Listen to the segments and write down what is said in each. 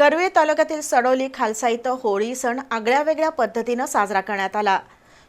कर्वे तालुक्यातील सडोली खालसा इथं होळी सण आगळ्या वेगळ्या पद्धतीनं साजरा करण्यात आला.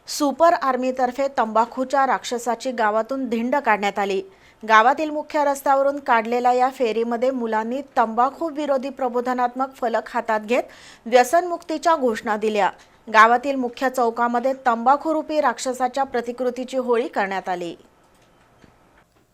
सुपर आर्मीतर्फे तंबाखूच्या राक्षसाची गावातून धिंड काढण्यात आली. गावातील मुख्य रस्त्यावरून काढलेल्या या फेरीमध्ये मुलांनी तंबाखू विरोधी प्रबोधनात्मक फलक हातात घेत व्यसनमुक्तीच्या घोषणा दिल्या. गावातील मुख्य चौकामध्ये तंबाखूरूपी राक्षसाच्या प्रतिकृतीची होळी करण्यात आली.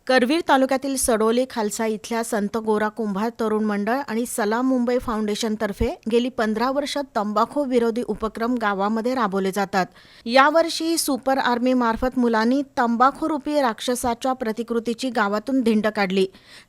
करवीर तालुक्यातील सडोली खालसा इथल्या संत गोरा कुंभार तरुण मंडळ आणि सलाम मुंबई फाउंडेशनतर्फे गेली पंधरा वर्ष तंबाखू विरोधी उपक्रम गावामध्ये राबवले जातात. यावर्षी सुपर आर्मी मार्फत मुलांनी तंबाखूरूपी राक्षसाच्या प्रतिकृतीची गावातून धिंड काढली.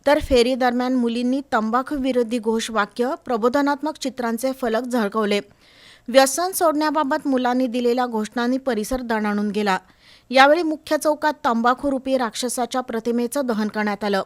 तर फेरी दरम्यान मुलींनी तंबाखू विरोधी घोषवाक्य प्रबोधनात्मक चित्रांचे फलक झळकवले. व्यसन सोडण्याबाबत मुलांनी दिलेल्या घोषणांनी परिसर दणाणून गेला. यावेळी मुख्य चौकात तंबाखूरूपी राक्षसाच्या प्रतिमेचं दहन करण्यात आलं.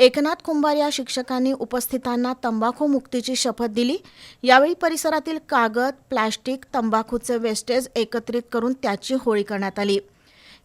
एकनाथ कुंभार या शिक्षकांनी उपस्थितांना तंबाखू मुक्तीची शपथ दिली. यावेळी परिसरातील कागद प्लॅस्टिक तंबाखूचे वेस्टेज एकत्रित करून त्याची होळी करण्यात आली.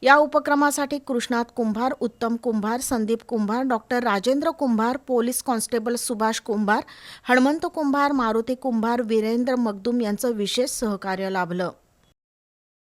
या उपक्रमासाठी Krishnat Kumbhar Uttam Kumbhar Sandeep Kumbhar doctor Rajendra Kumbhar police constable Subhash Kumbhar Hanmant Kumbhar Maruti Kumbhar Virendra Magdum यांचं विशेष सहकार्य लाभलं.